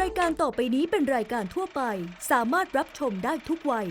รายการต่อไปนี้เป็นรายการทั่วไป สามารถรับชมได้ทุกวัย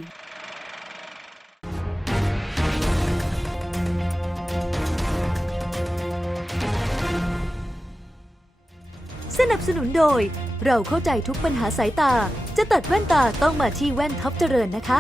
สนับสนุนโดย เราเข้าใจทุกปัญหาสายตา จะตัดแว่นตาต้องมาที่แว่นท็อปเจริญนะคะ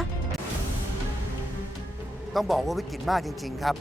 ต้องบอกว่าวิกฤตมากจริง ๆ ครับ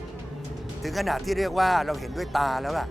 ถึงขนาดที่เรียกว่าเราเห็นด้วยตาแล้วล่ะ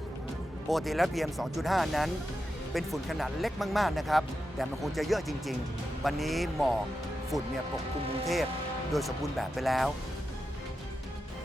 ปกติแล้ว PM 2.5 นั้น เป็นฝุ่นขนาดเล็กมากๆนะครับ แต่มันคงจะเยอะจริง ๆ วันนี้หมอกฝุ่นเนี่ยปกคลุมกรุงเทพโดยสมบูรณ์แบบไปแล้ว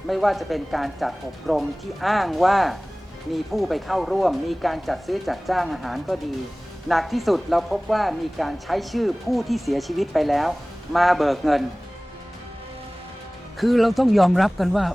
ไม่ว่าจะเป็นการจัดอบรมที่อ้างว่ามีผู้ไปเข้าร่วม มีการจัดซื้อจัดจ้างอาหารก็ดี หนักที่สุดเราพบว่ามีการใช้ชื่อผู้ที่เสียชีวิตไปแล้ว มาเบิกเงิน คือเราต้องยอมรับกันว่า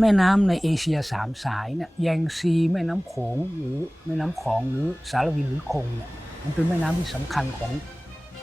แม่น้ำในเอเชียสามสายเนี่ยแยงซีแม่น้ำโขงหรือแม่น้ำของหรือสารวินหรือคงเนี่ยมันเป็นแม่น้ำที่สำคัญของ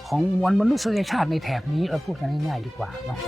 ของมวลมนุษยชาติในแถบนี้เราพูดกันง่ายๆดีกว่าเนาะ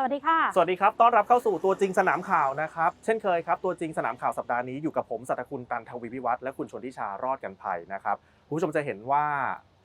สวัสดีค่ะ สวัสดีครับ ต้อนรับเข้าสู่ตัวจริงสนามข่าวนะครับ เช่นเคยครับ ตัวจริงสนามข่าวสัปดาห์นี้อยู่กับผมสัตคุณตันทวีวิวัฒน์และคุณชนทิชารอดกันภัยนะครับคุณผู้ชมจะเห็นว่า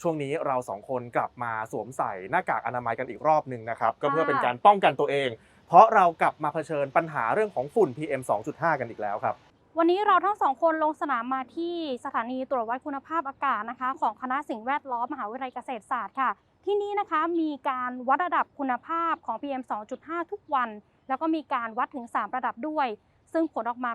ช่วงนี้เราสองคนกลับมาสวมใส่หน้ากากอนามัยกันอีกรอบหนึ่งนะครับ ก็เพื่อเป็นการป้องกันตัวเอง เพราะเรากลับมาเผชิญปัญหาเรื่องของฝุ่น PM 2.5 กันอีกแล้วครับ วันนี้เราทั้งสองคนลงสนามมาที่สถานีตรวจวัดคุณภาพอากาศนะคะ ของคณะสิ่งแวดล้อมมหาวิทยาลัยเกษตรศาสตร์ค่ะ ที่นี่นะคะมีการวัดระดับคุณภาพของ PM 2.5 ทุกวัน แล้วก็มีการวัดถึง 3 ระดับด้วย ซึ่งผลออกมา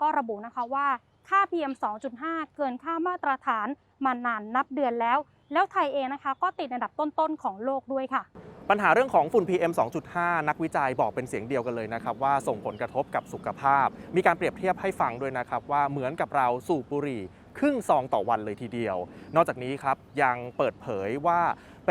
ก็ระบุนะคะว่าค่า PM 2.5 เกินค่ามาตรฐานมานานนับเดือนแล้ว แล้วไทยเองนะคะก็ติดอันดับต้นๆของโลกด้วยค่ะ ปัญหาเรื่องของฝุ่น PM 2.5 นักวิจัยบอกเป็นเสียงเดียวกันเลยนะครับ ว่าส่งผลกระทบกับสุขภาพ มีการเปรียบเทียบให้ฟังด้วยนะครับ ว่าเหมือนกับเราสูบบุหรี่ครึ่งซองต่อวันเลยทีเดียว นอกจากนี้ครับยังเปิดเผยว่า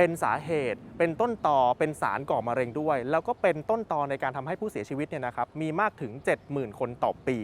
เป็นสาเหตุ เป็นต้นตอเป็นสารก่อมะเร็งด้วย แล้วก็เป็นต้นตอในการทำให้ผู้เสียชีวิตเนี่ยนะครับมีมากถึง 70,000 คนต่อปี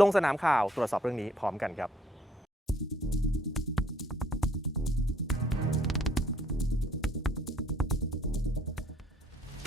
ลงสนามข่าวตรวจสอบเรื่องนี้พร้อมกันครับ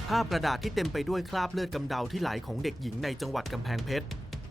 ภาพกระดาษที่เต็มไปด้วยคราบเลือดกำเดาที่ไหลของเด็กหญิงในจังหวัดกำแพงเพชร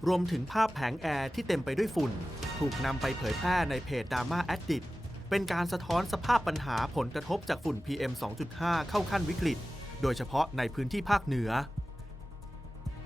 รวมถึงภาพแผงแอร์ที่เต็มไปด้วยฝุ่น ถูกนำไปเผยแพร่ในเพจดราม่าแอดดิ t เป็นการสะท้อนสภาพปัญหาผลกระทบจากฝุ่น PM 2.5 เข้าขั้นวิกฤต โดยเฉพาะในพื้นที่ภาคเหนือ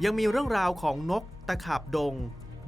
ยังมีเรื่องราวของนกตะขาบดง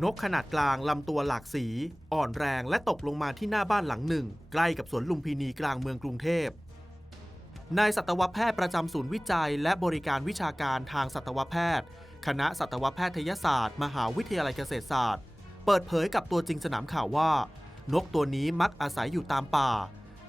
นกขนาดกลางลำตัวหลากสี อ่อนแรงและตกลงมาที่หน้าบ้านหลังหนึ่ง ใกล้กับสวนลุมพินีกลางเมืองกรุงเทพนายสัตวแพทย์ประจำศูนย์วิจัย และบริการวิชาการทางสัตวแพทย์ คณะสัตวแพทยศาสตร์ มหาวิทยาลัยเกษตรศาสตร์ เปิดเผยกับตัวจริงสนามข่าวว่า นกตัวนี้มักอาศัยอยู่ตามป่า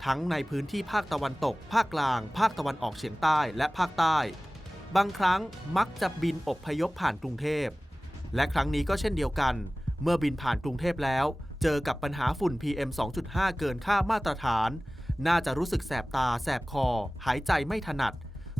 ทั้งในพื้นที่ภาคตะวันตก ภาคกลาง ภาคตะวันออกเฉียงใต้และภาคใต้ บางครั้งมักจะบินอบพยพผ่านกรุงเทพ และครั้งนี้ก็เช่นเดียวกัน เมื่อบินผ่านกรุงเทพแล้ว เจอกับปัญหาฝุ่น PM 2.5 เกินค่ามาตรฐาน น่าจะรู้สึกแสบตา แสบคอ หายใจไม่ถนัด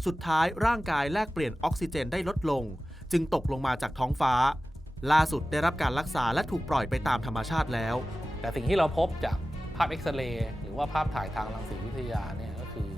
สุดท้ายร่างกายแลกเปลี่ยนออกซิเจนได้ลดลง จึงตกลงมาจากท้องฟ้า ล่าสุดได้รับการรักษาและถูกปล่อยไปตามธรรมชาติแล้ว แต่สิ่งที่เราพบจากภาพเอ็กซเรย์หรือว่าภาพถ่ายทางรังสีวิทยาเนี่ยก็คือ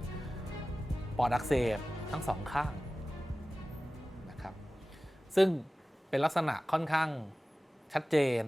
ปอดอักเสบทั้งสองข้างนะครับ ซึ่งเป็นลักษณะค่อนข้างชัดเจน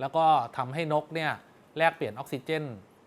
แล้วก็ทำให้นกเนี่ยแลกเปลี่ยนออกซิเจน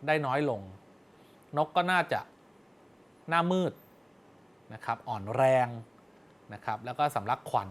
ได้น้อยลง นกก็น่าจะหน้ามืดนะครับอ่อนแรงนะครับแล้วก็สำลักควัน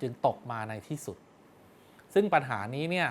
จึงตกมาในที่สุด ซึ่งปัญหานี้เนี่ย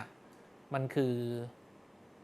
มันคือ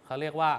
เขาเรียกว่า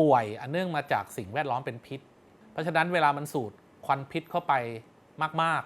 ป่วยอันเนื่องมาจากสิ่งแวดล้อมเป็นพิษ เพราะฉะนั้นเวลามันสูดควันพิษเข้าไปมาก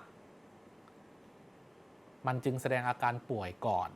ๆ มันจึงแสดงอาการป่วยก่อน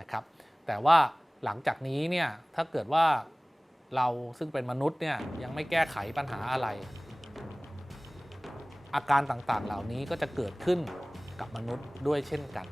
นะครับ แต่ว่าหลังจากนี้เนี่ยถ้าเกิดว่าเราซึ่งเป็นมนุษย์เนี่ยยังไม่แก้ไขปัญหาอะไร อาการต่างๆเหล่านี้ก็จะเกิดขึ้นกับมนุษย์ด้วยเช่นกัน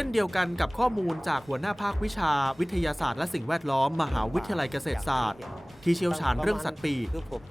ช่นเดียวกันกับข้อมูลจากหัวหน้าภาควิชาวิทยาศาสตร์และสิ่งแวดล้อมมหาวิทยาลัยเกษตรศาสตร์ ที่เชี่ยวชาญเรื่องสัตว์ปีก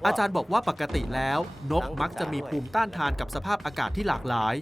อาจารย์บอกว่าปกติแล้ว นกมักจะมีภูมิต้านทานกับสภาพอากาศที่หลากหลาย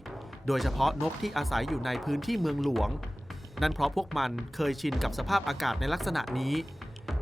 โดยเฉพาะนกที่อาศัยอยู่ในพื้นที่เมืองหลวง นั่นเพราะพวกมันเคยชินกับสภาพอากาศในลักษณะนี้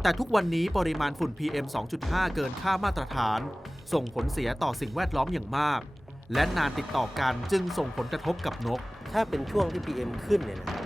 แต่ทุกวันนี้ปริมาณฝุ่น PM 2.5 เกินค่ามาตรฐาน ส่งผลเสียต่อสิ่งแวดล้อมอย่างมาก และนานติดต่อกันจึงส่งผลกระทบกับนก ถ้าเป็นช่วงที่ PM ขึ้นเนี่ยนะครับ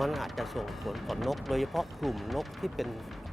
มันอาจจะส่งผลต่อนก โดยเฉพาะกลุ่มนกที่เป็น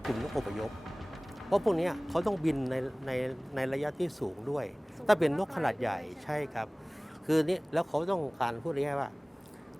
กลุ่มนกอพยพ เพราะพวกเนี้ยเขาต้องบินในในในระยะที่สูงด้วยถ้าเป็นนกขนาดใหญ่ใช่ครับ คือนี่แล้วเขาต้องการพูดง่ายๆว่า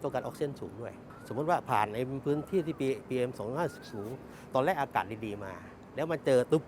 ต้องการออกซิเจนสูงด้วย สมมติว่าผ่านในพื้นที่ที่ PM 250สูง ตอนแรกอากาศดีๆมา แล้วมาเจอตุ๊บ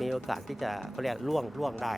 มีโอกาสที่จะเขาเรียกล่วงล่วงได้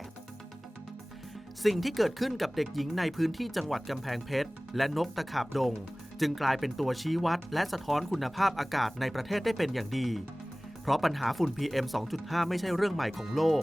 สิ่งที่เกิดขึ้นกับเด็กหญิงในพื้นที่จังหวัดกำแพงเพชร และนกตะขาบดง จึงกลายเป็นตัวชี้วัด และสะท้อนคุณภาพอากาศในประเทศได้เป็นอย่างดี เพราะปัญหาฝุ่น PM 2.5 ไม่ใช่เรื่องใหม่ของโลก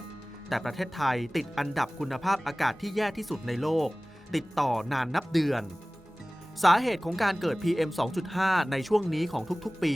แต่ประเทศไทยติดอันดับคุณภาพอากาศที่แย่ที่สุดในโลก ติดต่อนานนับเดือน สาเหตุของการเกิด PM 2.5 ในช่วงนี้ของทุกๆ ปี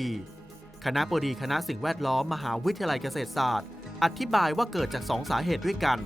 คณะบดีคณะสิ่งแวดล้อมมหาวิทยาลัยเกษตรศาสตร์ อธิบายว่าเกิดจากสองสาเหตุด้วยกัน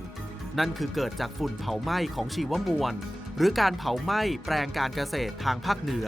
นั่นคือเกิดจากฝุ่นเผาไหม้ของชีวมวล หรือการเผาไหม้แปลงการเกษตรทางภาคเหนือ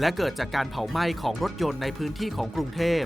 และเกิดจากการเผาไหม้ของรถยนต์ในพื้นที่ของกรุงเทพ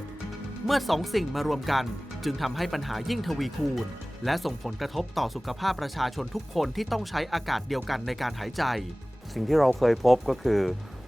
เมื่อสองสิ่งมารวมกันจึงทำให้ปัญหายิ่งทวีคูณ และส่งผลกระทบต่อสุขภาพประชาชนทุกคนที่ต้องใช้อากาศเดียวกันในการหายใจ สิ่งที่เราเคยพบก็คือ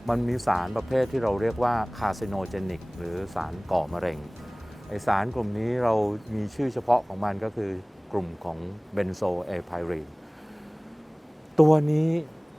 มันมีสารประเภทที่เราเรียกว่าคาร์ซิโนเจนิกหรือสารก่อมะเร็งไอสารกลุ่มนี้เรามีชื่อเฉพาะของมันก็คือ กลุ่มของเบนโซเอไพรีนตัวนี้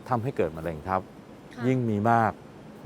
ทำให้เกิดมะเร็งครับ ยิ่งมีมาก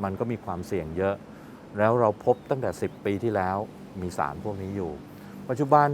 มันก็มีความเสี่ยงเยอะ แล้วเราพบตั้งแต่ 10 ปีที่แล้วมีสารพวกนี้อยู่ ปัจจุบัน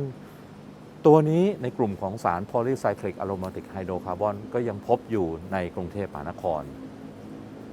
ตัวนี้ในกลุ่มของสาร polycyclic aromatic hydrocarbon ก็ยังพบอยู่ในกรุงเทพมหานคร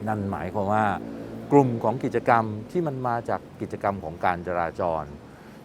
นั่นหมายความว่ากลุ่มของกิจกรรมที่มันมาจากกิจกรรมของการจราจร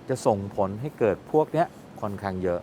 จะส่งผลให้เกิดพวกเนี้ยค่อนข้างเยอะ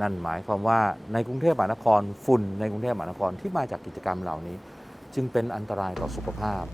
นั่นหมายความว่าในกรุงเทพมหานครฝุ่นในกรุงเทพมหานครที่มาจากกิจกรรมเหล่านี้ จึงเป็นอันตรายต่อสุขภาพ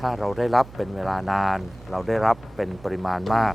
ถ้าเราได้รับเป็นเวลานาน เราได้รับเป็นปริมาณมาก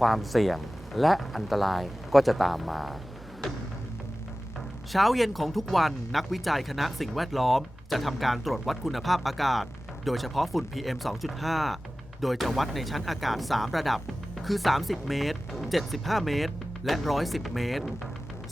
ความเสี่ยงและอันตรายก็จะตามมา เช้าเย็นของทุกวันนักวิจัยคณะสิ่งแวดล้อม จะทำการตรวจวัดคุณภาพอากาศ โดยเฉพาะฝุ่น PM 2.5 โดยจะวัดในชั้นอากาศ 3 ระดับ คือ 30 เมตร 75 เมตร และ 110 เมตร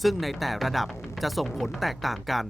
ซึ่งในแต่ระดับจะส่งผลแตกต่างกัน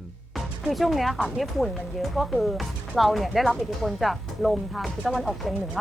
คือช่วงเนี้ยค่ะที่ฝุ่นมันเยอะก็คือเราเนี่ยได้รับอิทธิพลจากลมทางทิศตะวันออกเฉียงเหนือ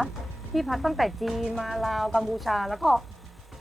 ที่พัดตั้งแต่จีนมาลาวกัมพูชา แล้วก็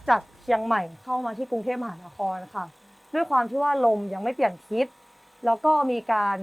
จากเชียงใหม่เข้ามาที่กรุงเทพมหานครค่ะ ด้วยความที่ว่าลมยังไม่เปลี่ยนทิศแล้วก็มีการ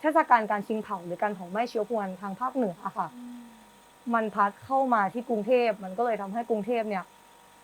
เทศกาลการชิงเผาหรือการเผาไหม้เชื้อพวนทางภาคเหนืออะค่ะ มันพัดเข้ามาที่กรุงเทพมันก็เลยทำให้กรุงเทพเนี่ย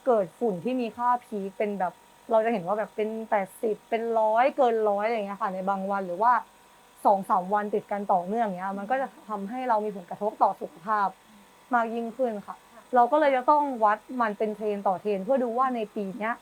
เกิดฝุ่นที่มีค่าพีคเป็นแบบ เราจะเห็นว่าแบบเป็นแปดสิบเป็นร้อยเกินร้อยอะไรเงี้ยค่ะ ในบางวันหรือว่าสองสามวันติดกันต่อเนื่องเงี้ย มันก็จะทำให้เรามีผลกระทบต่อสุขภาพมากยิ่งขึ้นค่ะ เราก็เลยจะต้องวัดมันเป็นเทรนต่อเทรนเพื่อดูว่าในปีเนี้ย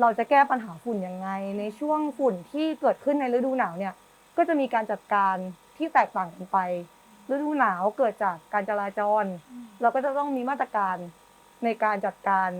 เราจะแก้ปัญหาฝุ่นยังไง ในช่วงฝุ่นที่เกิดขึ้นในฤดูหนาวเนี่ย ก็จะมีการจัดการที่แตกต่างกันไป ฤดูหนาวเกิดจากการจราจร เราก็จะต้องมีมาตรการในการจัดการ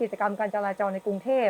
กิจกรรมการจราจรในกรุงเทพ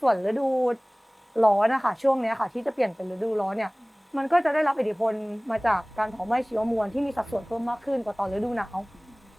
ส่วนฤดูร้อนนะคะช่วงนี้ค่ะ ที่จะเปลี่ยนเป็นฤดูร้อนเนี่ย มันก็จะได้รับอิทธิพลมาจากการเผาไหม้ชีวมวลที่มีสัดส่วนเพิ่มมากขึ้นกว่าตอนฤดูหนาว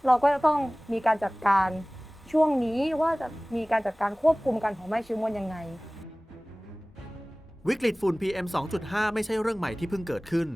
เราก็จะต้องมีการจัดการช่วงนี้ว่าจะมีการจัดการควบคุมการเผาไหม้ชีวมวลยังไง วิกฤตฝุ่น PM 2.5 ไม่ใช่เรื่องใหม่ที่เพิ่งเกิดขึ้น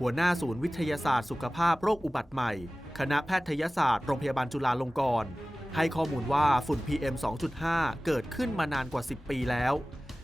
หัวหน้าศูนย์วิทยาศาสตร์สุขภาพโรคอุบัติใหม่ คณะแพทยศาสตร์โรงพยาบาลจุฬาลงกรณ์ ให้ข้อมูลว่าฝุ่น PM 2.5 เกิดขึ้นมานานกว่า 10 ปีแล้ว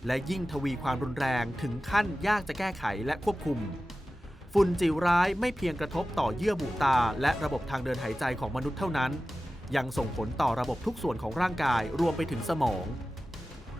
และยิ่งทวีความรุนแรงถึงขั้นยากจะแก้ไขและควบคุม ฝุ่นจิ๋วร้ายไม่เพียงกระทบต่อเยื่อบุตา และระบบทางเดินหายใจของมนุษย์เท่านั้น ยังส่งผลต่อระบบทุกส่วนของร่างกายรวมไปถึงสมอง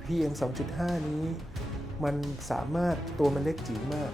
PM 2.5 นี้ มันสามารถตัวมันเล็กจิ๋วมาก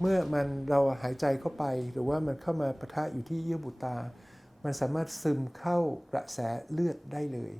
เมื่อมันเราหายใจเข้าไปหรือว่ามันเข้ามาปะทะอยู่ที่เยื่อบุตา มันสามารถซึมเข้ากระแสเลือดได้เลย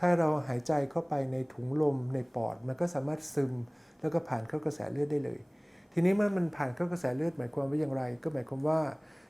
ถ้าเราหายใจเข้าไปในถุงลมในปอด มันก็สามารถซึมแล้วก็ผ่านเข้ากระแสเลือดได้เลย ทีนี้เมื่อมันผ่านเข้ากระแสเลือดหมายความว่าอย่างไร ก็หมายความว่า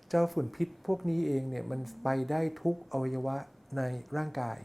เจ้าฝุ่นพิษพวกนี้เองเนี่ยมันไปได้ทุกอวัยวะในร่างกาย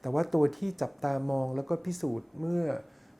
แต่ว่าตัวที่จับตามองแล้วก็พิสูจน์เมื่อ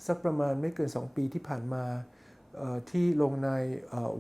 สักประมาณไม่เกิน 2 ปีที่ผ่านมาที่ลงใน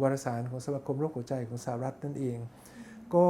วารสารของสมาคมโรคหัวใจของสหรัฐนั่นเอง ก็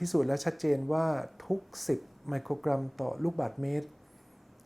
พิสูจน์และชัดเจนว่าทุก 10 ไมโครกรัมต่อลูกบาศก์เมตร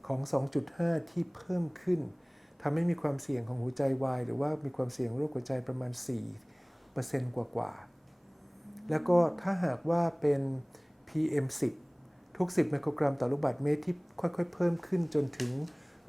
ของ 2.5 ที่เพิ่มขึ้นทำให้มีความเสี่ยงของหัวใจวาย หรือว่ามีความเสี่ยงโรคหัวใจประมาณ 4%กว่ากว่าๆแล้วก็ถ้าหากว่าเป็น PM10 ทุก 10 ไมโครกรัมต่อลูกบาศก์เมตรที่ค่อยๆ เพิ่มขึ้นจนถึง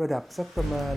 ระดับสักประมาณ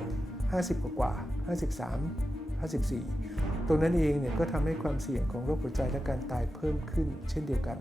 50 กว่ากว่า53 54 ตรงนั้นเองเนี่ยก็ทำให้ความเสี่ยงของโรคหัวใจและการตายเพิ่มขึ้นเช่นเดียวกัน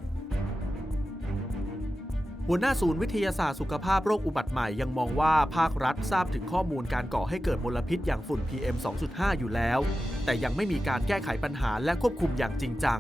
หัวหน้าศูนย์วิทยาศาสตร์สุขภาพโรคอุบัติใหม่ยังมองว่าภาครัฐทราบถึงข้อมูลการก่อให้เกิดมลพิษอย่างฝุ่น PM 2.5 อยู่แล้ว แต่ยังไม่มีการแก้ไขปัญหาและควบคุมอย่างจริงจัง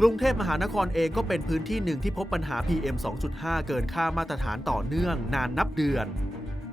กรุงเทพมหานครเองก็เป็นพื้นที่หนึ่งที่พบปัญหา PM 2.5 เกินค่ามาตรฐานต่อเนื่องนานนับเดือน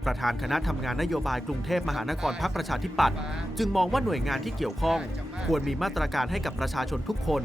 ประธานคณะทำงานนโยบายกรุงเทพมหานครพักประชาธิปัตย์จึงมองว่าหน่วยงานที่เกี่ยวข้อง ควรมีมาตรการให้กับประชาชนทุกคน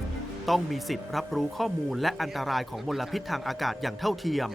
ต้องมีสิทธิ์รับรู้ข้อมูลและอันตรายของมลพิษทางอากาศอย่างเท่าเทียม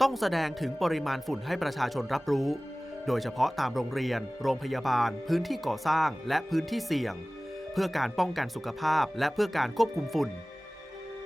ต้องแสดงถึงปริมาณฝุ่นให้ประชาชนรับรู้ โดยเฉพาะตามโรงเรียน โรงพยาบาล พื้นที่ก่อสร้าง และพื้นที่เสี่ยง เพื่อการป้องกันสุขภาพ และเพื่อการควบคุมฝุ่น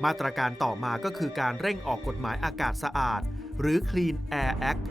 มาตรการต่อมาก็คือการเร่งออกกฎหมายอากาศสะอาด หรือ Clean Air Act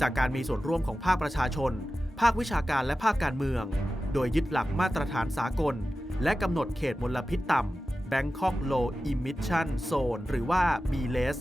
จากการมีส่วนร่วมของภาคประชาชน ภาควิชาการและภาคการเมือง โดยยึดหลักมาตรฐานสากล และกำหนดเขตมลพิษต่ำ Bangkok Low Emission Zone หรือว่า BLES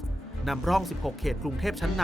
นำร่อง 16 เขตกรุงเทพชั้นใน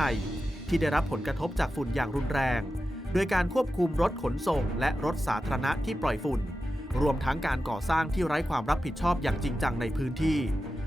ที่ได้รับผลกระทบจากฝุ่นอย่างรุนแรง โดยการควบคุมรถขนส่ง และรถสาธารณะที่ปล่อยฝุ่น รวมทั้งการก่อสร้างที่ไร้ความรับผิดชอบอย่างจริงจังในพื้นที่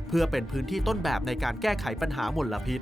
เพื่อเป็นพื้นที่ต้นแบบในการแก้ไขปัญหามลพิษ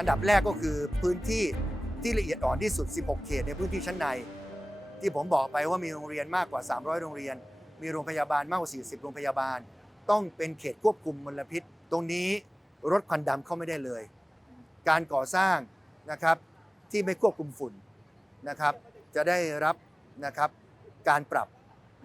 อันดับแรกก็คือพื้นที่ที่ละเอียดอ่อนที่สุด 16 เขตในพื้นที่ชั้นใน ที่ผมบอกไปว่ามีโรงเรียนมากกว่า 300 โรงเรียน มีโรงพยาบาลมากกว่า 40 โรงพยาบาล ต้องเป็นเขตควบคุมมลพิษ ตรงนี้รถควันดำเข้าไม่ได้เลย การก่อสร้างนะครับที่ไม่ควบคุมฝุ่นนะครับ จะได้รับนะครับการปรับ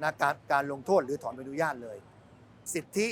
นะการการลงโทษหรือถอนใบอนุญาตเลย สิทธิ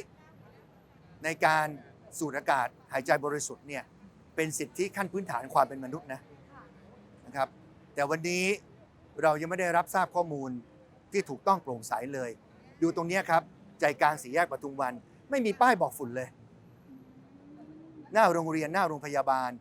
ในการสูดอากาศหายใจบริสุทธิ์เนี่ย เป็นสิทธิขั้นพื้นฐานความเป็นมนุษย์นะนะครับ แต่วันนี้เรายังไม่ได้รับทราบข้อมูลที่ถูกต้องโปร่งใสเลย ดูตรงนี้ครับ ใจกลางสี่แยกปทุมวัน ไม่มีป้ายบอกฝุ่นเลย หน้าโรงเรียนหน้าโรงพยาบาล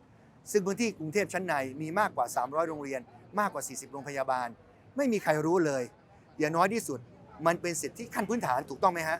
ซึ่งพื้นที่กรุงเทพชั้นในมีมากกว่า 300 โรงเรียน มากกว่า 40 โรงพยาบาล ไม่มีใครรู้เลยอย่างน้อยที่สุด มันเป็นสิทธิขั้นพื้นฐานถูกต้องไหมฮะ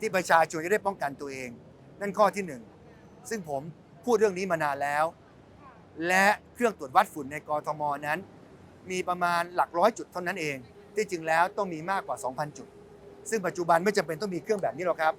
ที่ประชาชนจะได้ป้องกันตัวเอง นั่นข้อที่หนึ่งซึ่งผม พูดเรื่องนี้มานานแล้ว และเครื่องตรวจวัดฝุ่นในกรทมนั้น มีประมาณหลักร้อยจุดเท่านั้นเอง ที่จริงแล้วต้องมีมากกว่า 2,000 จุด ซึ่งปัจจุบันไม่จำเป็นต้องมีเครื่องแบบนี้หรอกครับ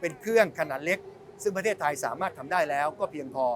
เป็นเครื่องขนาดเล็ก ซึ่งประเทศไทยสามารถทำได้แล้วก็เพียงพอ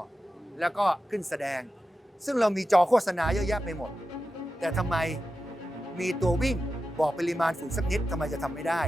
แล้วก็ขึ้นแสดง ซึ่งเรามีจอโฆษณาเยอะแยะไปหมด แต่ทำไมมีตัววิ่งบอกปริมาณฝุ่นสักนิดทำไมจะทำไม่ได้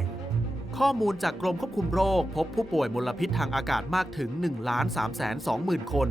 ข้อมูลจากกรมควบคุมโรค พบผู้ป่วยมลพิษทางอากาศมากถึง 1 3 2 0 0 0 0 คน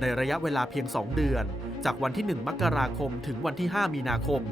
ในระยะเวลาเพียง 2 เดือน จากวันที่ 1 มกราคมถึงวันที่ 5 มีนาคม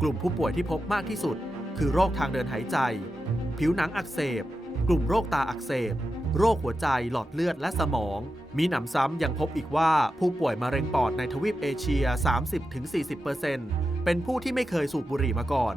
กลุ่มผู้ป่วยที่พบมากที่สุด คือโรคทางเดินหายใจ ผิวหนังอักเสบ กลุ่มโรคตาอักเสบ โรคหัวใจหลอดเลือดและสมอง มีหนำซ้ำยังพบอีกว่าผู้ป่วยมะเร็งปอดในทวีปเอเชีย 30-40%เป็นผู้ที่ไม่เคยสูบบุหรี่มาก่อน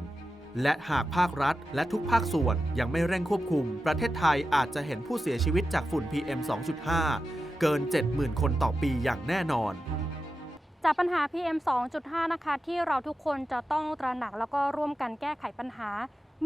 และหากภาครัฐ และทุกภาคส่วนยังไม่เร่งควบคุม ประเทศไทยอาจจะเห็นผู้เสียชีวิตจากฝุ่น PM 2.5 เกิน 70,000 คนต่อปีอย่างแน่นอนจากปัญหา PM 2.5 นะคะ ที่เราทุกคนจะต้องตระหนักแล้วก็ร่วมกันแก้ไขปัญหา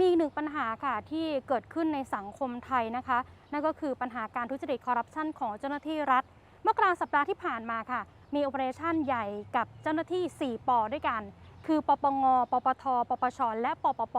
มีหนึ่งปัญหาค่ะที่เกิดขึ้นในสังคมไทยนะคะ นั่นก็คือปัญหาการทุจริตคอร์รัปชันของเจ้าหน้าที่รัฐ เมื่อกลางสัปดาห์ที่ผ่านมาค่ะ มีโอเปอเรชั่นใหญ่กับเจ้าหน้าที่ 4 ปอด้วยกัน คือปปง ปปท ปปช และปปป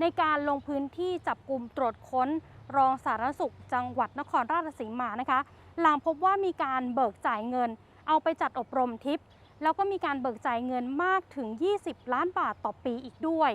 ในการลงพื้นที่จับกลุ่มตรวจค้นรองสาธารณสุขจังหวัดนครราชสีมานะคะ หลังพบว่ามีการเบิกจ่ายเงิน เอาไปจัดอบรมทิป แล้วก็มีการเบิกจ่ายเงินมากถึง 20 ล้านบาทต่อปีอีกด้วย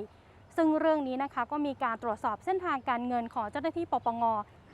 ซึ่งเรื่องนี้นะคะก็มีการตรวจสอบเส้นทางการเงินของเจ้าหน้าที่ปปง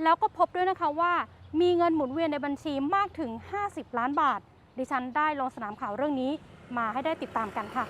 แล้วก็พบด้วยนะคะว่ามีเงินหมุนเวียนในบัญชีมากถึง 50 ล้านบาท ดิฉันได้ลงสนามข่าวเรื่องนี้มาให้ได้ติดตามกันค่ะ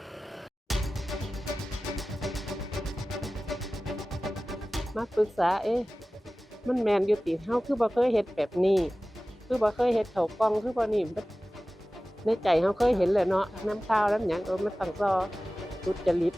มาปรึกษาเอ๊ะมันแมนอยู่ติเฮาคือบ่เคยเฮ็ดแบบนี้ คือบ่เคยเฮ็ดเข้ากล้องคือบ่นี่มันในใจเฮาเคยเห็นแหละเนาะน้ำข้าวน้ำหยังเออมันต้องรอทุจริต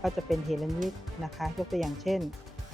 ก็จะเป็นเหตุนิดนะคะยกตัวอย่างเช่น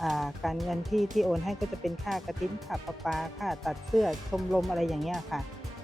าการเงินที่ที่โอนให้ก็จะเป็นค่ากระทิ้นค่าประปาค่าตัดเสื้อชมรมอะไรอย่างเงี้ยค่ะ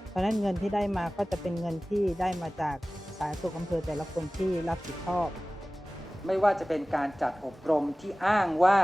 เพราะนั้นเงินที่ได้มาก็จะเป็นเงินที่ได้มาจากสาธารณสุขอำเภอแต่ละคนที่รับผิดชอบ ไม่ว่าจะเป็นการจัดอบรมที่อ้างว่า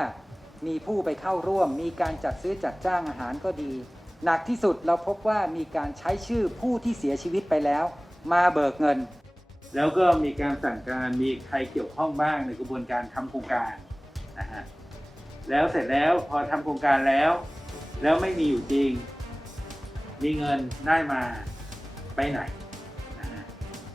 มีผู้ไปเข้าร่วม มีการจัดซื้อจัดจ้างอาหารก็ดี หนักที่สุดเราพบว่ามีการใช้ชื่อผู้ที่เสียชีวิตไปแล้ว มาเบิกเงิน แล้วก็มีการสั่งการมีใครเกี่ยวข้องบ้างในกระบวนการทำโครงการนะฮะแล้วเสร็จแล้วพอทำโครงการแล้ว แล้วไม่มีอยู่จริง มีเงินได้มาไปไหน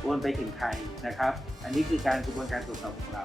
โอนไปถึงใครนะครับ อันนี้คือการกระบวนการตรวจสอบของเรา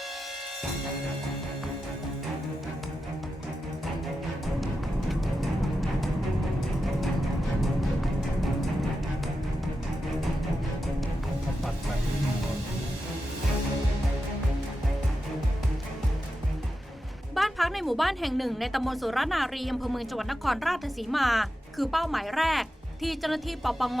หมู่บ้านแห่งหนึ่งในตำบลสุรนารีอำเภอเมืองจังหวัดนครราชสีมา คือเป้าหมายแรก ที่เจ้าหน้าที่ปปง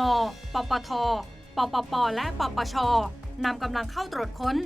ปปท ปปป และปปชนำกำลังเข้าตรวจค้น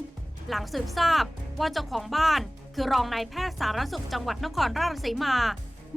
หลังสืบทราบว่าเจ้าของบ้านคือรองนายแพทย์สารสุขจังหวัดนครราชสีมา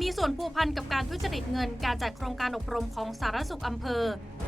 มีส่วนผูกพันกับการทุจริตเงินการจัดโครงการอบรมของสารสุขอำเภอ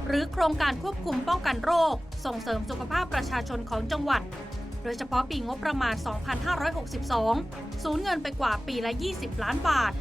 หรือโครงการควบคุมป้องกันโรค ส่งเสริมสุขภาพประชาชนของจังหวัด โดยเฉพาะปีงบประมาณ 2562 สูญเงินไปกว่าปีละ 20 ล้านบาท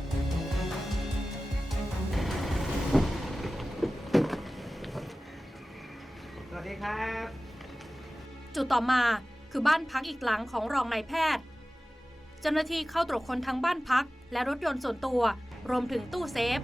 สวัสดีครับ จุดต่อมาคือบ้านพักอีกหลังของรองนายแพทย์ เจ้าหน้าที่เข้าตรวจคนทั้งบ้านพัก และรถยนต์ส่วนตัว รวมถึงตู้เซฟ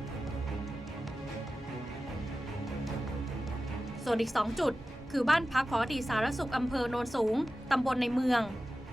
ส่วนอีก 2 จุด คือบ้านพักของอดีตสารสุขอำเภอโนนสูง ตำบลในเมือง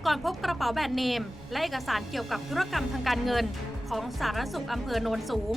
ก่อนพบกระเป๋าแบรนด์เนม และเอกสารเกี่ยวกับธุรกรรมทางการเงิน ของสารสุขอำเภอโนนสูง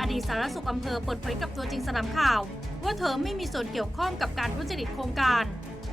อดีตสารสุขอำเภอเปิดเผยกับตัวจริงสนามข่าว ว่าเธอไม่มีส่วนเกี่ยวข้องกับการทุจริตโครงการ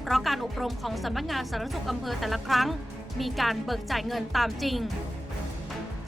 เพราะการอบรมของสำนักงานสารสุขอำเภอแต่ละครั้ง มีการเบิกจ่ายเงินตามจริง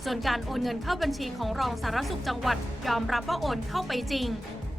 ส่วนการโอนเงินเข้าบัญชีของรองสารสุขจังหวัดยอมรับว่าโอนเข้าไปจริง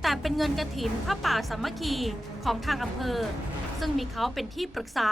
แต่เป็นเงินกระถินผ้าป่าสามัคคีของทางอำเภอ ซึ่งมีเขาเป็นที่ปรึกษา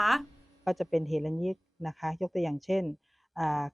ก็จะเป็นเหตุระยิกนะคะ ยกตัวอย่างเช่น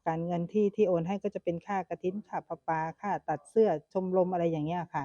การเงินที่ที่โอนให้ก็จะเป็นค่ากระถินค่าประปาค่าตัดเสื้อชมรมอะไรอย่างเงี้ยค่ะ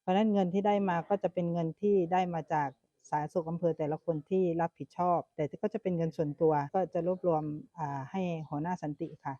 เพราะฉะนั้นเงินที่ได้มาก็จะเป็นเงินที่ได้มาจากสาธารณสุขอำเภอแต่ละคนที่รับผิดชอบ แต่ก็จะเป็นเงินส่วนตัวก็จะรวบรวมให้หัวหน้าสันติค่ะ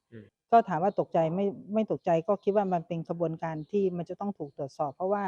ก็ถามว่าตกใจไม่ไม่ตกใจก็คิดว่ามันเป็นกระบวนการที่มันจะต้องถูกตรวจสอบ เพราะว่า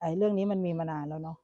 ไอ้เรื่องนี้มันมีมานานแล้วเนาะ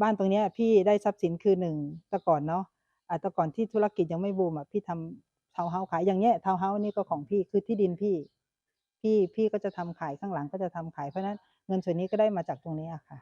บ้านตรงเนี้ยพี่ได้ทรัพย์สินคือหนึ่งแต่ก่อนเนาะอ่าแต่ก่อนที่ธุรกิจยังไม่บูมอะพี่ทำทาวน์เฮาส์ขายอย่างเงี้ยทาวน์เฮาส์นี่ก็ของพี่คือที่ดินพี่ พี่พี่ก็จะทำขายข้างหลังก็จะทำขายเพราะฉะนั้นเงินส่วนนี้ก็ได้มาจากตรงนี้อะค่ะ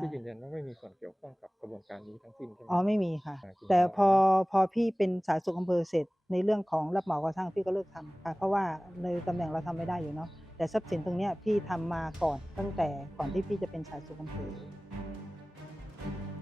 ที่ยืนยันว่าไม่มีส่วนเกี่ยวข้องกับกระบวนการนี้ทั้งสิ้นใช่ไหมอ๋อไม่มีค่ะอ่าคุณแต่หมอพอพอพี่เป็นสาธารณสุขอำเภอเสร็จ ในเรื่องของรับเหมาก่อสร้างพี่ก็เลิกทำค่ะเพราะว่าในตำแหน่งเราทำไม่ได้อยู่เนาะแต่ทรัพย์สินตรงเนี้ยพี่ทำมาก่อนตั้งแต่ก่อนที่พี่จะเป็นสาธารณสุขอำเภอ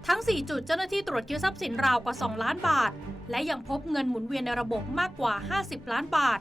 ทั้ง 4 จุดเจ้าหน้าที่ตรวจยึดทรัพย์สินราวกว่า 2 ล้านบาท และยังพบเงินหมุนเวียนในระบบมากกว่า 50 ล้านบาท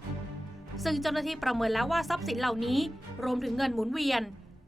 ซึ่งเจ้าหน้าที่ประเมินแล้วว่าทรัพย์สินเหล่านี้ รวมถึงเงินหมุนเวียน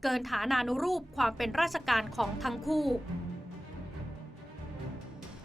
เกินฐานานุรูปความเป็นราชการของทั้งคู่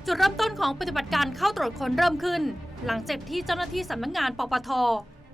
จุดเริ่มต้นของปฏิบัติการเข้าตรวจค้นเริ่มขึ้น หลังจากที่เจ้าหน้าที่สำนักงานปปท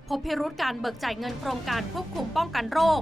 พบพิรุธการเบิกจ่ายเงินโครงการควบคุมป้องกันโรค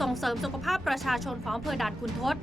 ส่งเสริมสุขภาพประชาชนของอำเภอด่านคุณทศ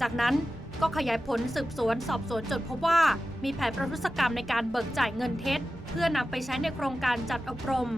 จากนั้นก็ขยายผลสืบสวนสอบสวนจนพบว่ามีแผนประทุษกรรมในการเบิกจ่ายเงินเท็จ เพื่อนำไปใช้ในโครงการจัดอบรม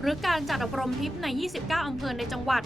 หรือการจัดอบรมทิปใน 29 อำเภอในจังหวัด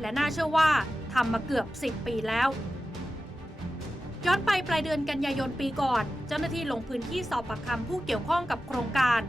และน่าเชื่อว่า ทำมาเกือบ 10 ปีแล้ว ย้อนไปปลายเดือนกันยายนปีก่อน เจ้าหน้าที่ลงพื้นที่สอบปากคำผู้เกี่ยวข้องกับโครงการ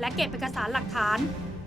และเก็บเอกสารหลักฐาน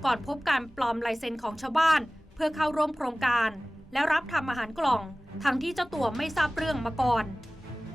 ก่อนพบการปลอมลายเซ็นของชาวบ้าน เพื่อเข้าร่วมโครงการ และรับทำอาหารกล่อง ทั้งที่เจ้าตัวไม่ทราบเรื่องมาก่อน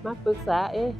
มาปรึกษาเอ๊ะ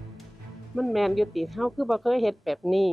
มันแมนอยู่ติเฮาคือบ่เคยเฮ็ดแบบนี้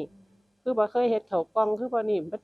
คือบ่เคยเฮ็ดข้าวกล้องคือบ่นี่มัน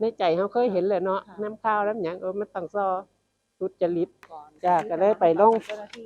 ในใจเฮาเคยเห็นแหละเนาะน้ำข้าวน้ำหยังเออมันต้องซอ ทุจริตจ้าก็เลยไปลง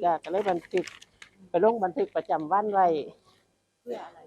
จ้าก็เลยบันทึก ไปลงบันทึกประจำวันไว้เพื่ออะไร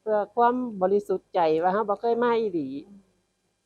เพื่อความบริสุทธิ์ใจว่าเฮาบ่เคยมาอีหลี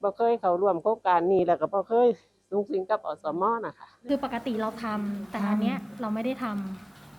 บ่เคยเข้าร่วมโครงการนี้แล้วก็บ่เคยสูงสิงกับอสมน่ะค่ะคือปกติเราทำแต่อันเนี้ยเราไม่ได้ท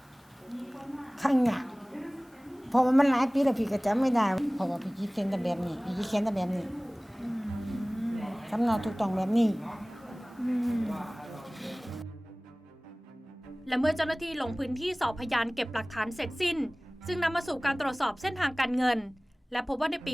ำข้างหนักเพราะว่ามันหลายปีแล้วพี่ก็จำไม่ได้เพราะว่าพี่คิดเขียนแต่แบบนี้พี่คิดเขียนแต่แบบนี้สำเนาถูกต้องแบบนี้ และเมื่อเจ้าหน้าที่ลงพื้นที่สอบพยานเก็บหลักฐานเสร็จสิ้นจึงนำมาสู่การตรวจสอบเส้นทางการเงิน และพบว่าในปี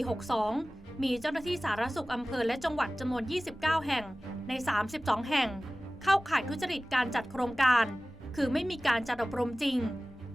62 มีเจ้าหน้าที่สาธารณสุขอำเภอและจังหวัดจำนวน 29 แห่งใน 32 แห่ง เข้าข่ายทุจริตการจัดโครงการ คือไม่มีการจัดอบรมจริง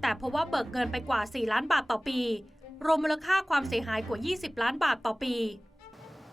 แต่พบว่าเบิกเงินไปกว่า 4 ล้านบาทต่อปี รวมมูลค่าความเสียหายกว่า 20 ล้านบาทต่อปี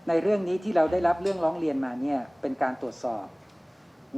ในเรื่องนี้ที่เราได้รับเรื่องร้องเรียนมาเนี่ยเป็นการตรวจสอบ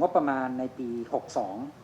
งบประมาณในปี 62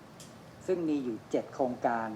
ซึ่งมีอยู่ 7 โครงการ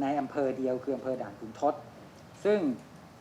ในอำเภอเดียวคืออำเภอด่านขุนทด ซึ่ง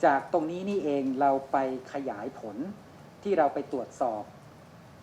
จากตรงนี้นี่เองเราไปขยายผลที่เราไปตรวจสอบ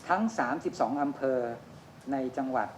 ทั้ง 32 อำเภอในจังหวัด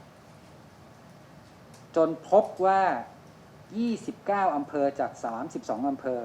จนพบว่า 29 อำเภอจาก 32 อำเภอ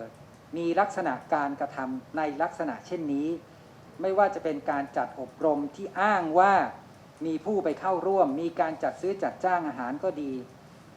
มีลักษณะการกระทำในลักษณะเช่นนี้ ไม่ว่าจะเป็นการจัดอบรมที่อ้างว่ามีผู้ไปเข้าร่วม มีการจัดซื้อจัดจ้างอาหารก็ดี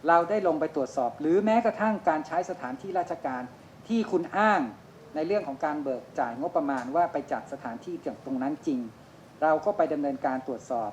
เราได้ลงไปตรวจสอบ หรือแม้กระทั่งการใช้สถานที่ราชการที่คุณอ้างในเรื่องของการเบิกจ่ายงบประมาณว่าไปจัดสถานที่อย่างตรงนั้นจริง เราก็ไปดำเนินการตรวจสอบ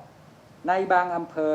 ในบางอำเภอ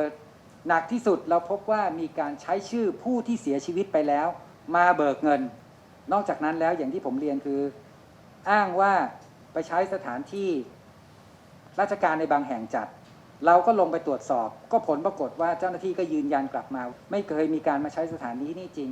หนักที่สุดเราพบว่ามีการใช้ชื่อผู้ที่เสียชีวิตไปแล้ว มาเบิกเงิน นอกจากนั้นแล้วอย่างที่ผมเรียนคือ อ้างว่าไปใช้สถานที่ราชการในบางแห่งจัด เราก็ลงไปตรวจสอบ ก็ผลปรากฏว่าเจ้าหน้าที่ก็ยืนยันกลับมา ไม่เคยมีการมาใช้สถานที่นี่จริง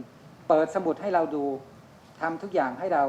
เปิดสมุดให้เราดูทำทุกอย่างให้เรา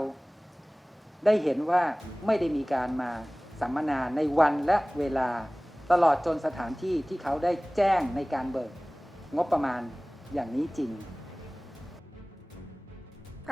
ได้เห็นว่าไม่ได้มีการมาสัมมนาในวันและเวลาตลอดจนสถานที่ที่เขาได้แจ้งในการเบิกงบประมาณอย่างนี้จริง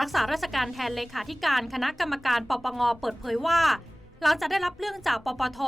รักษาราชการแทนเลขาธิการคณะกรรมการปปงเปิดเผยว่า หลังจากได้รับเรื่องจากปปท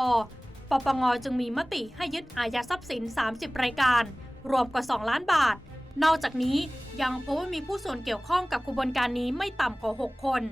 ปปงจึงมีมติให้ยึดอายัดทรัพย์สิน 30 รายการ รวมกว่า 2 ล้านบาท นอกจากนี้ยังพบว่ามีผู้ส่วนเกี่ยวข้องกับขบวนการนี้ไม่ต่ำกว่า 6 คน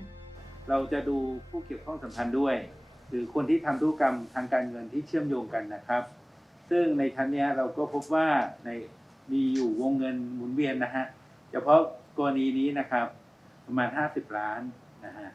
เราจะดูผู้เกี่ยวข้องสัมพันธ์ด้วย หรือคนที่ทำธุรกรรมทางการเงินที่เชื่อมโยงกันนะครับ ซึ่งในชั้นนี้เราก็พบว่าในมีอยู่วงเงินหมุนเวียนนะฮะเฉพาะกรณีนี้นะครับ ประมาณ 50 ล้านนะฮะ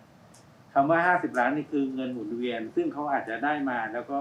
คำว่า 50 ล้านนี่คือเงินหมุนเวียน ซึ่งเขาอาจจะได้มาแล้วก็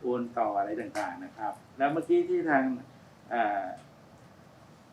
โอนต่ออะไรต่างๆนะครับ แล้วเมื่อกี้ที่ทางอ่อ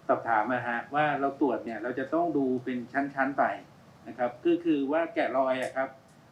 สอบถามนะฮะว่าเราตรวจเนี่ยเราจะต้องดูเป็นชั้นๆไปนะครับคือคือว่าแกะรอยอะครับ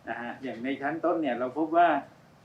นะฮะอย่างในชั้นต้นเนี่ยเราพบว่า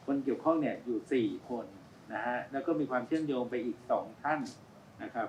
คนเกี่ยวข้องเนี่ยอยู่ 4 คนนะฮะแล้วก็มีความเชื่อมโยงไปอีก 2 ท่านนะครับ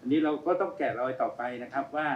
อันนี้เราก็ต้องแกะรอยต่อไปนะครับว่า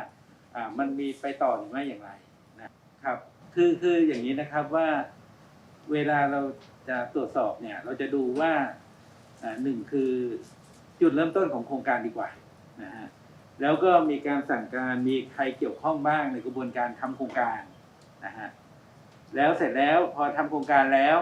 อ่ามันมีไปต่อหรือไม่อย่างไรนะครับ คือคืออย่างนี้นะครับว่าเวลาเรา จะตรวจสอบเนี่ยเราจะดูว่าหนึ่งคือจุดเริ่มต้นของโครงการดีกว่านะฮะแล้วก็มีการสั่งการมีใครเกี่ยวข้องบ้างในกระบวนการทำโครงการนะฮะแล้วเสร็จแล้วพอทำโครงการแล้ว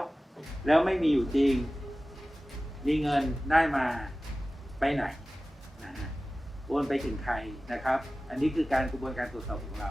แล้วไม่มีอยู่จริง มีเงินได้มาไปไหนนะฮะโอนไปถึงใครนะครับ อันนี้คือการกระบวนการตรวจสอบของเรา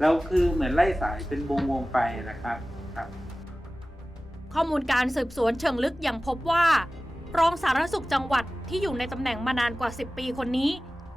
เราคือเหมือนไล่สายเป็นวงวงๆไปนะครับครับ ข้อมูลการสืบสวนเชิงลึกยังพบว่า รองสารสุขจังหวัดที่อยู่ในตำแหน่งมานานกว่า 10 ปีคนนี้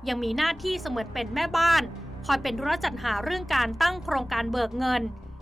ยังมีหน้าที่เสมือนเป็นแม่บ้าน คอยเป็นธุระจัดหาเรื่องการตั้งโครงการเบิกเงิน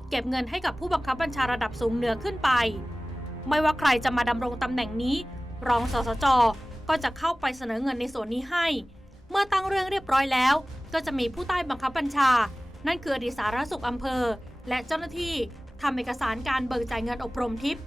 เก็บเงินให้กับผู้บังคับบัญชาระดับสูงเหนือขึ้นไป ไม่ว่าใครจะมาดำรงตำแหน่งนี้ รองสสจก็จะเข้าไปเสนอเงินในส่วนนี้ให้ เมื่อตั้งเรื่องเรียบร้อยแล้ว ก็จะมีผู้ใต้บังคับบัญชา นั่นคืออดีตสารสุขอำเภอ และเจ้าหน้าที่ ทำเอกสารการเบิกจ่ายเงินอบรมทิพย์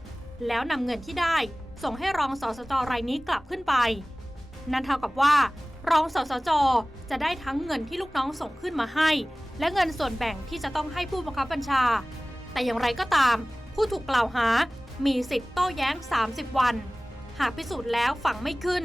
แล้วนำเงินที่ได้ ส่งให้รองสสจรายนี้กลับขึ้นไป นั่นเท่ากับว่า รองสสจจะได้ทั้งเงินที่ลูกน้องส่งขึ้นมาให้ และเงินส่วนแบ่งที่จะต้องให้ผู้บังคับบัญชา แต่อย่างไรก็ตาม ผู้ถูกกล่าวหา มีสิทธิ์โต้แย้ง 30 วัน หากพิสูจน์แล้วฝังไม่ขึ้น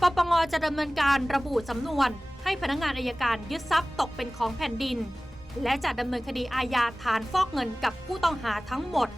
ปปงจะดำเนินการระบุสำนวน ให้พนักงานอายการยึดทรัพย์ตกเป็นของแผ่นดิน และจะดำเนินคดีอาญาฐานฟอกเงินกับผู้ต้องหาทั้งหมด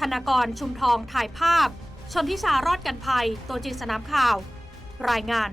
ธนากรชุมทองถ่ายภาพ ชนทิชารอดกันภัย ตัวจริงสนามข่าว รายงาน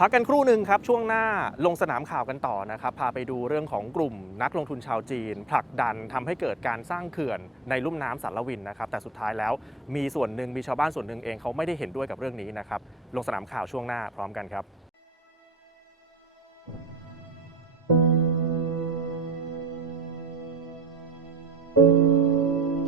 พักกันครู่หนึ่งครับ ช่วงหน้าลงสนามข่าวกันต่อนะครับ พาไปดูเรื่องของกลุ่มนักลงทุนชาวจีน ผลักดันทำให้เกิดการสร้างเขื่อนในลุ่มน้ำสารวินนะครับ แต่สุดท้ายแล้วมีส่วนหนึ่งมีชาวบ้านส่วนหนึ่งเองเขาไม่ได้เห็นด้วยกับเรื่องนี้นะครับ ลงสนามข่าวช่วงหน้าพร้อมกันครับ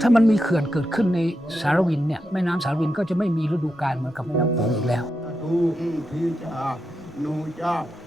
ถ้ามันมีเขื่อนเกิดขึ้นในสารวินเนี่ยแม่น้ำสารวินก็จะไม่มีฤดูกาลเหมือนกับแม่น้ำโขงอีกแล้ว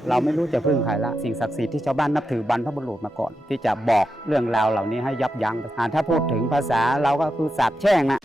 เราไม่รู้จะพึ่งใครละสิ่งศักดิ์สิทธิ์ที่ชาวบ้านนับถือบรรพบุรุษมาก่อน ที่จะบอกเรื่องราวเหล่านี้ให้ยับยั้งอ่าถ้าพูดถึงภาษาเราก็คือสาบแช่งนะ